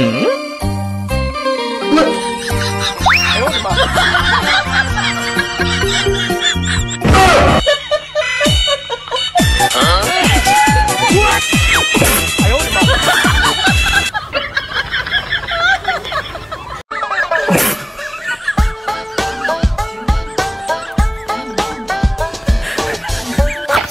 嗯。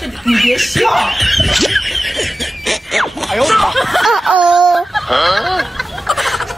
嗯，你别笑。哎呦我的妈！哦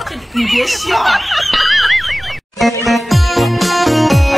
这！你别笑。哎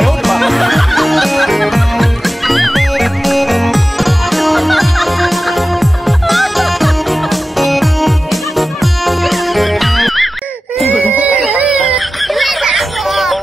呦我的妈！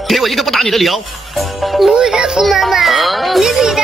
给我一个不打你的理由。不是苏妈妈，你皮带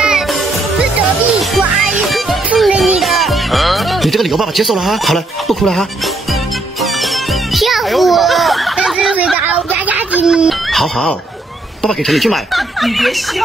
个理由爸爸接受了哈，好了，不哭了哈。笑我，但是回答压压惊。好好，爸爸给钱你去买。你别笑。为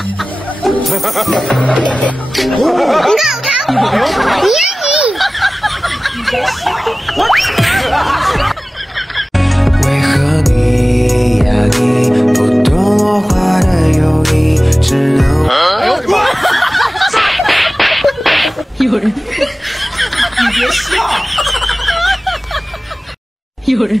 有人。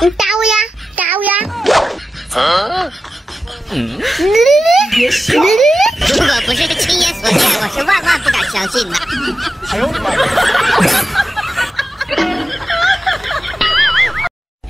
你打我呀！打我呀！啊？嗯。别笑。如果不是个亲眼所见，我是万万不敢相信的。哎呦我的妈！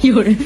有人。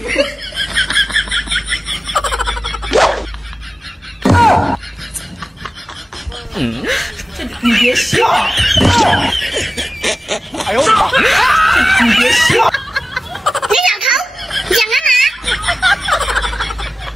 嗯，你别笑。哎呦我的妈！你别笑。你想逃？你想干嘛？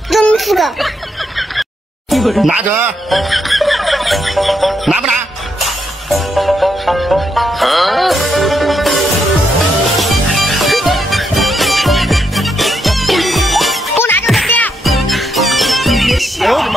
真是的。拿着，拿不拿？啊？不拿就扔掉。你别笑。哎呦我的妈！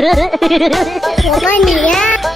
我问你呀。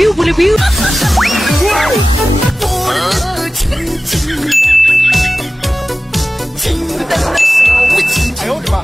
Biu biu。哎呦我的妈！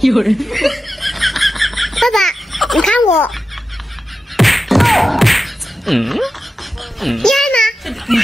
有人。爸爸，你看我。嗯。你爱吗？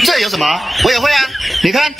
这有什么？我也会啊，你看。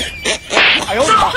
哎呦我的妈！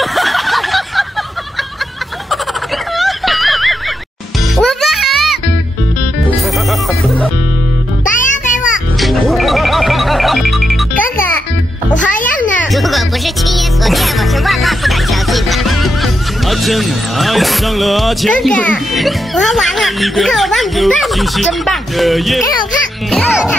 哥，哥，我要玩了，你看我帮你惊喜真棒！的夜很好看，给我看。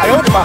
哎呦我的妈！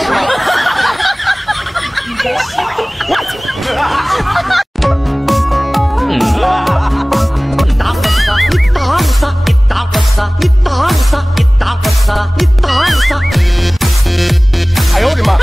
哎呦我的妈！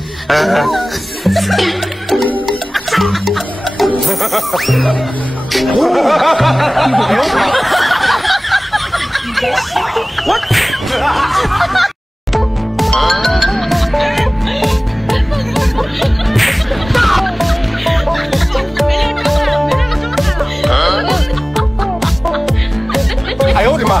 哎呦我的妈！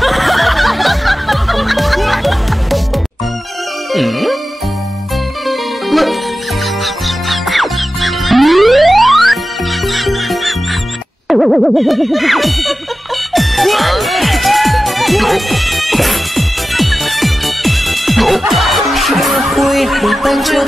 社会很单纯，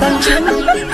单纯，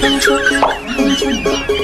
单纯，单纯。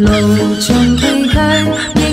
lòng tròn thanh thanh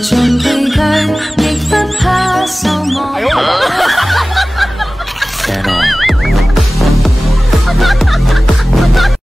Don't